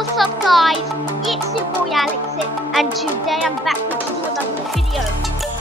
what's up guys? It's your boy Alex and today I'm back with another video.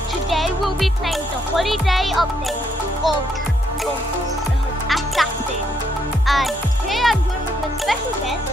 Today we'll be playing the holiday update of, of uh, Assassin. And here I'm joined with a special guest.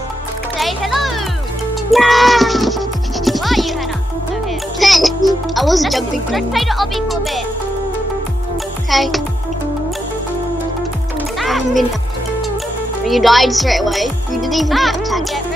Say hello! Yeah. Where are you Hannah? Okay. I was Let's, jumping. let's play the obby for a bit. Okay. I Ah, been. You died straight away. You didn't even ah, get ready.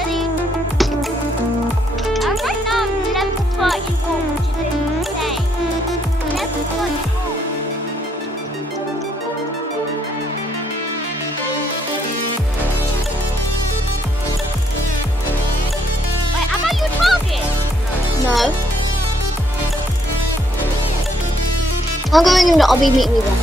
I'm going into Obby meet me then.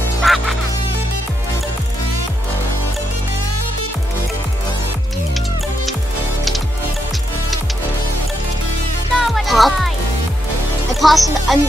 no, I died. I pass. I'm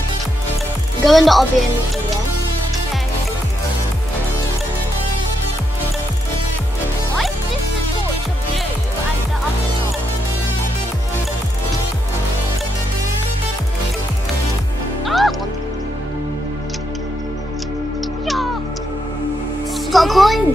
going to Obby and meet me there. Coin.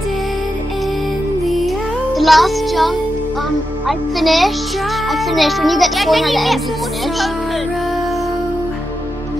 The last jump. Um, I finished. I finished. When you get the Yeah, coin then at the end, you finish. tokens.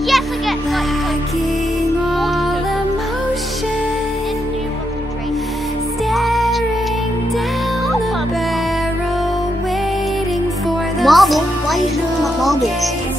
Yes, I get 30 tokens. Lacking all Then emotion, do concentration. staring down the barrel, waiting for the Marble. Why are you talking about marbles?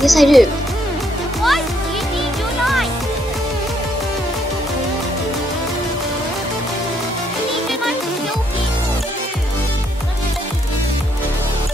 Yes, I do. What? You need your night. You need your.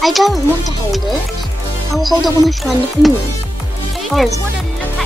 I don't want to hold it. I will hold it when I find the food. You just want to look at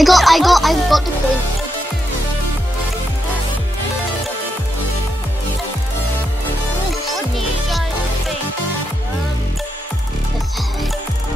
I got, I got, I got the coin. What do you guys think? Um,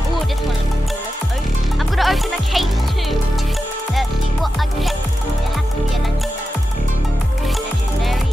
oh, this one looks cool. I'm gonna open a case too. Let's see what I get. It has to be a legendary. Legendary.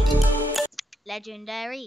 Legendary.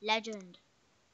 Legend.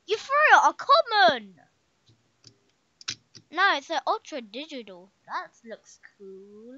You threw it a common. No, it's an ultra digital. That looks cool.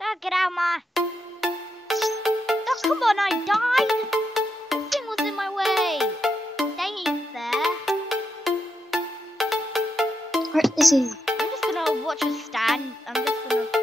Ah, get out of my. Oh, come on, I died. The thing was in my way. They ain't fair. Where is he? I'm just gonna watch a stand. I'm just gonna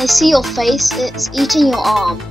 I see your face. It's eating your arm.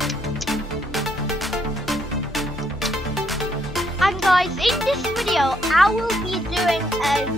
And guys, in this video, I will be doing a,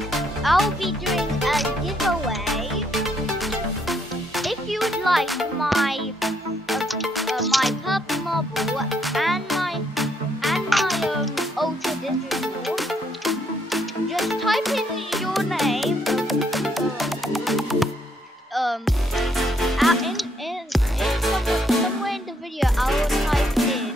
I will be doing a giveaway. If you would like my, uh, uh, my purple marble and my, and my um ultra digital, just type in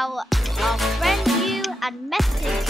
I'll I'll friend you and message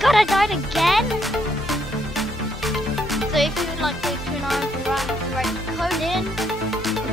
god, I died again! So if you would like those two knives, you have to write the code in,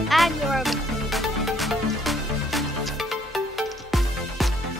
and your own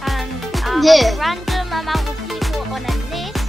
And uh, I'll Yeah. random amount of people on a list,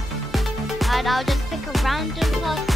and I'll just pick a random person,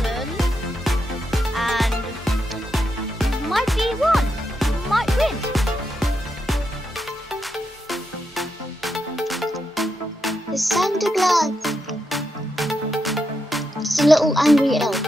angry elf.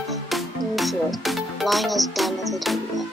Sure. Lying us down as a table.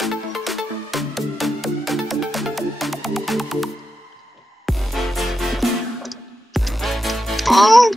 Ah,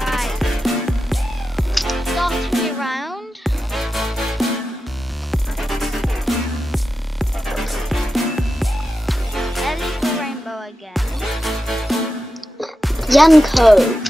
Right. Starting the round. Ellie the rainbow again. Yanko.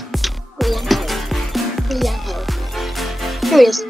Yanko. Here he is.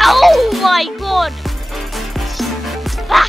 Oh my god! Ah!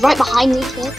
Right behind me, kid.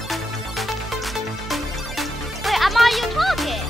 Wait, am I your target?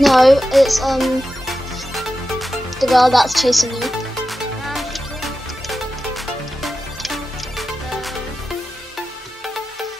No, it's um the girl that's chasing you. No, she's good.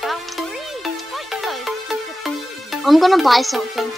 So, round three, quite close to defeat. I'm gonna buy something.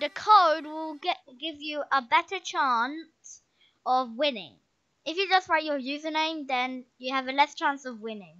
The code will get give you a better chance of winning. If you just write your username, then you have a less chance of winning.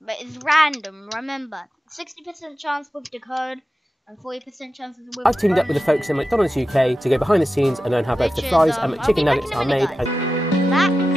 But it's random, remember. 60% chance with the code and 40% chance with I've teamed up with the folks in McDonald's UK to go behind the scenes and learn how both the is, fries um, and McChicken nuggets are made.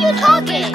Am I your target?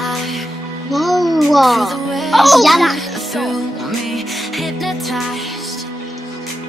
No. Through uh, the waves Oh, Yan- through me, hypnotized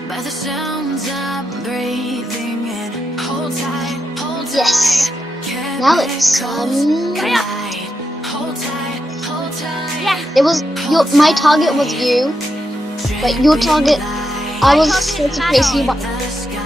by the sounds I'm breathing in. Hold tight, hold tight. Yes. Can't Now it's go. um. Hold tight, hold tight. Yes. It was your my target was you, but your target. I was supposed to place you, but The sky,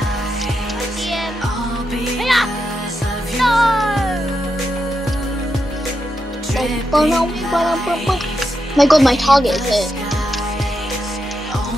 My god, my target is here.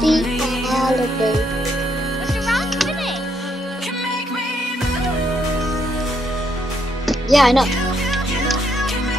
The holiday. Yeah, I know.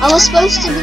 I was supposed to be.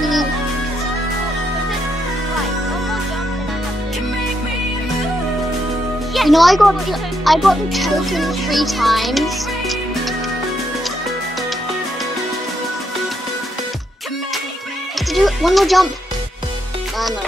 You know, I got. I got the token three times. To do one more jump. No, no.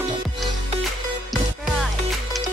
Right.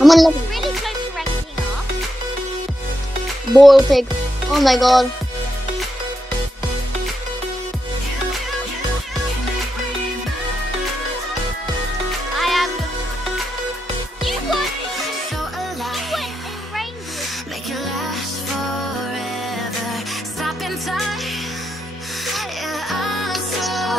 I'm on level. Really close to ranking up. Boil pig. Oh my god.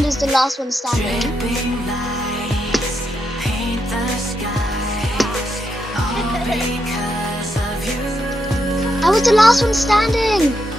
Round is the last one standing. Dripping lights paint the skies. All because of you. I was the last one standing.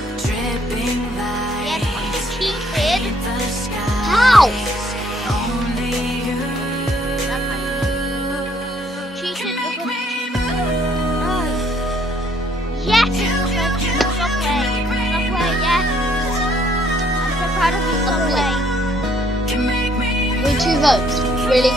Two votes. Really?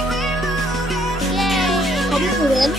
Yay! Probably win.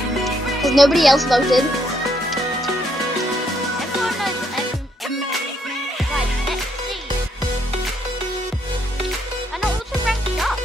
Because nobody else voted. Everyone knows every, everybody. Right, let's see. And I also ranked up.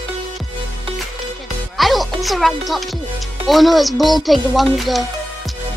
Kids. I will also rank top two. Oh no, it's Bullpig, the one with the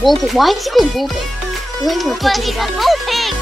Bull Pig. Why is he called Bull Pig? He's not even a Well, picture he's a of bull pig!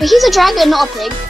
But he's a dragon, not a pig.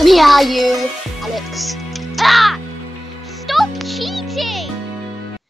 Oh my god. Come here, you, Alex. Ah! Stop cheating!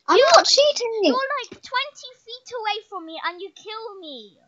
I'm not cheating. You're like 20 feet away from me and you kill me.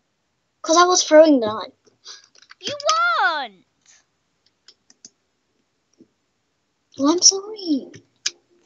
Because I was throwing the knife. You won! Well, I'm sorry.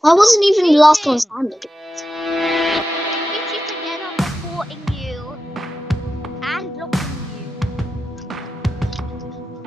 I wasn't even the last one standing. You cheat again, I'm reporting you. And blocking you.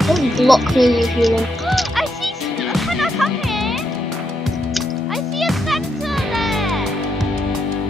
Don't block me, you human.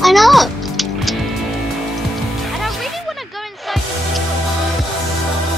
I know. And I really want to go inside the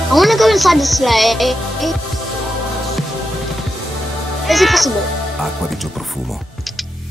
I want to go inside the sleigh. Is it possible? Acqua di Gio Profumo.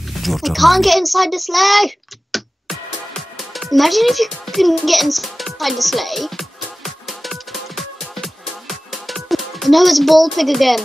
We Giorgio can't get inside the sleigh. Imagine if you can get inside the sleigh. No, it's ball pig again.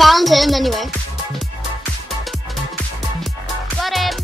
Found him anyway. Got him.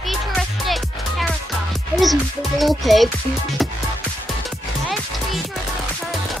Futuristic character. Where's ball pig? Where's futuristic character?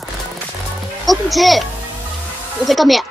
Ball pig's here. Ball pig, come here.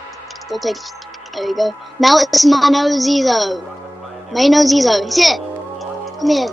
Ball pig. There you go. Now it's Mano Zizo. Mano Zizo. He's here. Come here.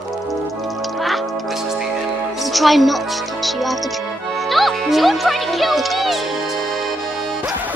Ah, Just try not to touch you. I have to. Try. stop! You're trying to kill me!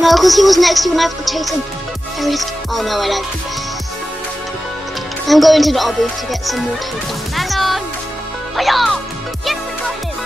No, because he was next to you and I have to chase him. There. Oh no, I know. I'm going to the obby to get some more tokens. Manon! Hiya! Yes, I got him!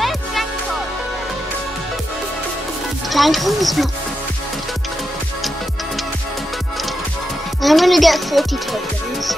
Where's Janko? Is not. I'm gonna get 40 tokens.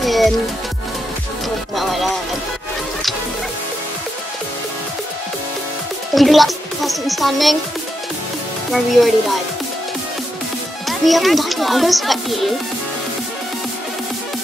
Um, oh, no, I don't. You the last person standing? Where you already died? We haven't died yet. I'm gonna spectate you.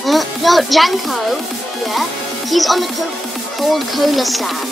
Uh, no, Janko, yeah, he's on the co- cold cola stand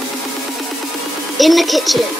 in the kitchen.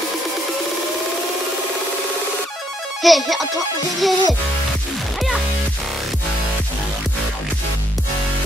Here, here, up top, here, here, here.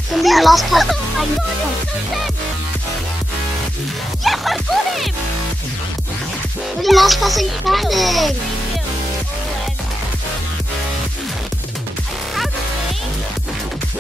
Can be the last person. Oh my god, it's so dead! Yes, I got him! Last standing.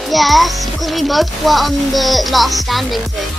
Yes, because we both were on the last standing thing.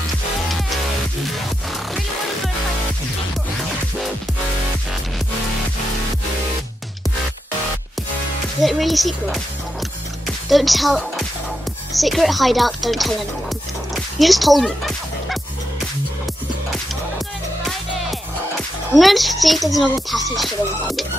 Is it really secret? Don't tell. Secret hideout. Don't tell anyone. You just told me. I'm going to see if there's another passage to go inside it.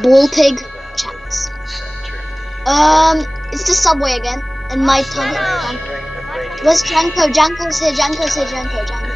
Ball pig chance. Um, it's the subway again, and my target. Where's Janko? Janko's here. Janko's here. Janko. Janko.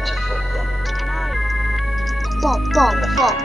Bomb. Bomb. Bomb.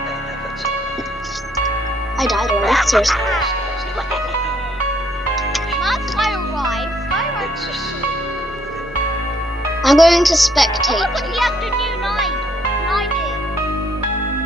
I died already. Seriously. Not Skyrise. Skyrise. I'm going to Oh, spectate. but has the new knight. Knighted.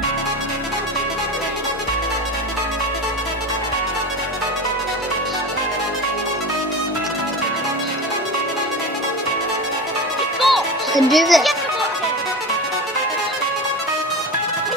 I can do this. Yes, I got him.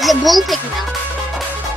Is it ball pig now?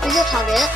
Who's your target?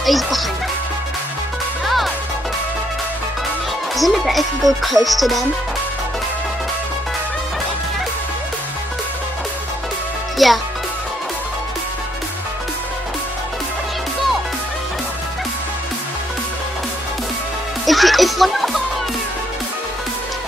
Oh, he's behind. Isn't it better if you go close to them? Yeah. If you, if one No.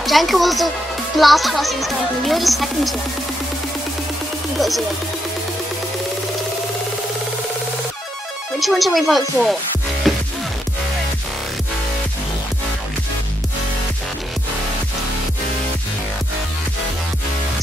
Janko was the last person standing, you're the second one. You got zero. Which one shall we vote for?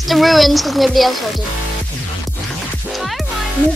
the ruins because nobody else voted. No.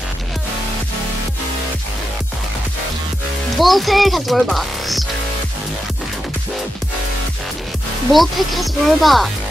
Bullpig has robots. Bullpig has robots.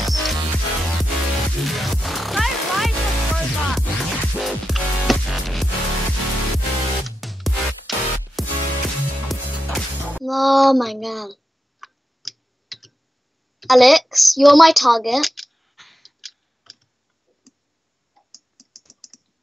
Oh my god. Alex, you're my target.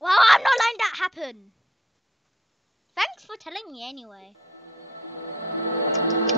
Well, I'm not letting that happen. Thanks for telling me anyway.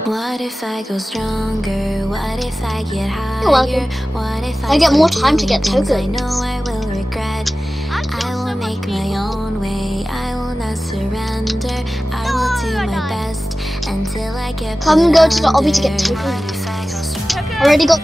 What if I go stronger? What if I get higher? You're welcome. What if I get more time to get things I tokens. know I will regret. I so will make my people. own way. I will not surrender. I No, will do my not. best until I get Come go to the obby to get tokens. I I already got-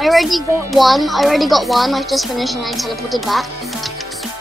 I already got one. I already got one. I just finished and I teleported back.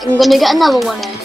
I'm gonna get another one in.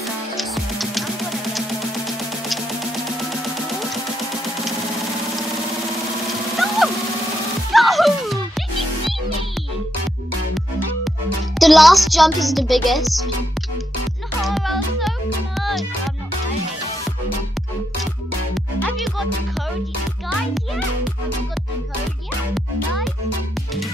The last jump is the biggest.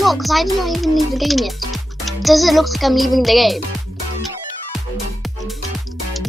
Not, because I did not even leave the game yet. Does it look like I'm leaving the game?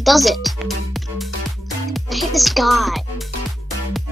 Does it? I hate this guy.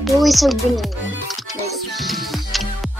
He's always so winning.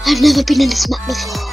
I've never been in this map before.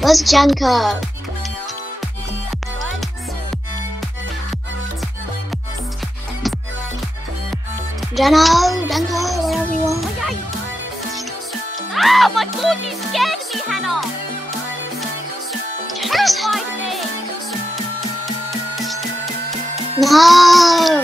Where's Janko? Jano, my god, you scared me, Hannah! Terrified me! No!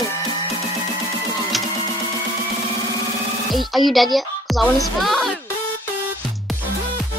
Are, are you dead yet? Because I want to spin. No!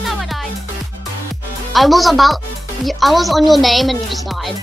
No, I died. I was about. I was on your name and you just died.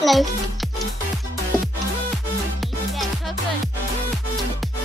Hello. Need to get token.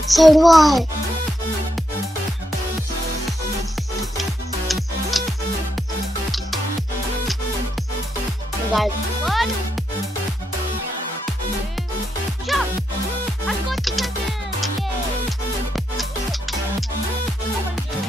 So do I. You died. One. Two. Jump! I've got the token! Yay!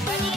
Ready?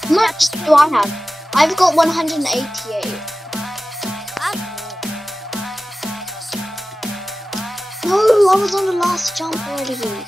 How much do I have? I've got 188. I'm No, I was on the last jump already.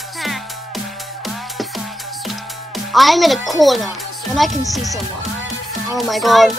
I'm in a corner and I can see someone. Oh my god.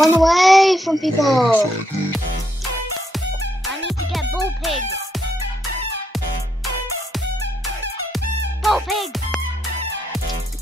Run away from people. I need to get Bull Pig. Bull Pig!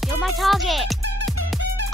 You're my target.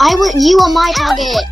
I will. You are my target.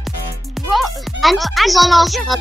And uh, on our server.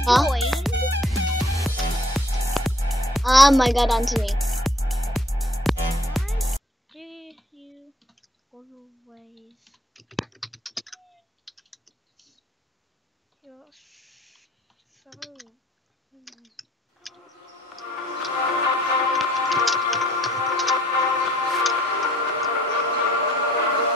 Oh my god, Anthony.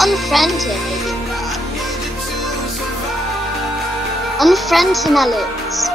Unfriend him, maybe. Unfriend him, Alex.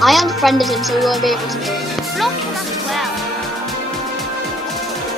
I unfriended him, so he won't be able to do it. block him as well.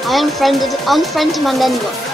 I unfriended, unfriend him and then block.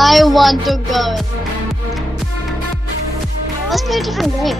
I want to go. Let's play a different game.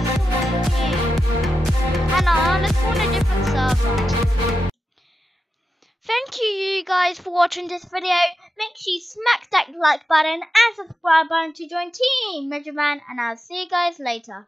Hannah, let's go on a different server. Thank you, you guys, for watching this video. Make sure you smack that like button and subscribe button to join Team Measureman, and I'll see you guys later.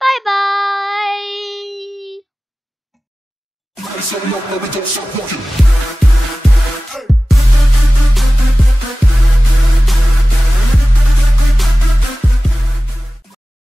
Bye bye.